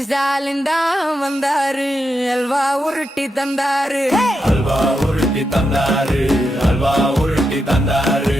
ஸ்டாலின் தான் வந்தாரு அல்வா உருட்டி தந்தாரு. அல்வா உருட்டி தந்தாரு அல்வா உருட்டி தந்தாரு.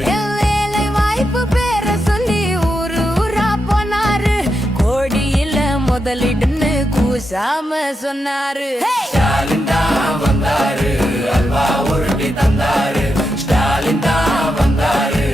வாய்ப்பு பேர சொல்லி ஊரு ஊரா போனாரு. கோடியில முதலிடுன்னு கூசாம சொன்னாரு. ஸ்டாலின் தான் வந்தாரு அல்வா உருட்டி தந்தாரு. ஸ்டாலின் தான் வந்தாரு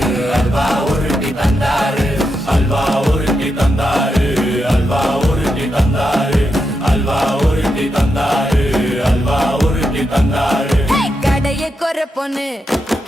அல்வா உருட்டி தந்தாரு. பொண்ணு.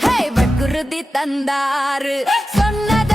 ஹே வக்குருதி தந்தாரு. சொன்னத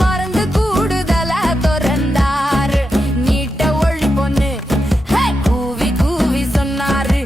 மறந்து கூடுதல துறந்தாரு. நீட்ட ஒழி பொண்ணு. ஹே கூவி கூவி சொன்னாரு.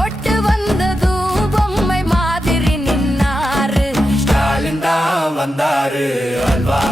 ஓட்டு வந்ததும் பொம்மை மாதிரி நின்னாரு. ஸ்டாலின் தான் வந்தாரு அல்வா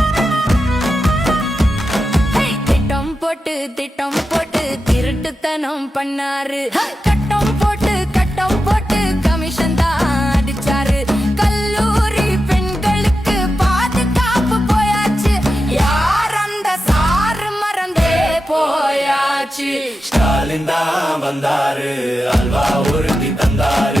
போட்டு திட்டம் போட்டு திருட்டுத்தனம் பண்ணாரு. கட்டம் போட்டு கட்டம் போட்டு கமிஷன் தான் அடிச்சாரு. கல்லூரி பெண்களுக்கு பாதுகாப்பு போயாச்சு. யார் அந்த சாரு மறந்தே போயாச்சு. ஸ்டாலின் தான் வந்தாரு அல்வா உறுதி தந்தாரு.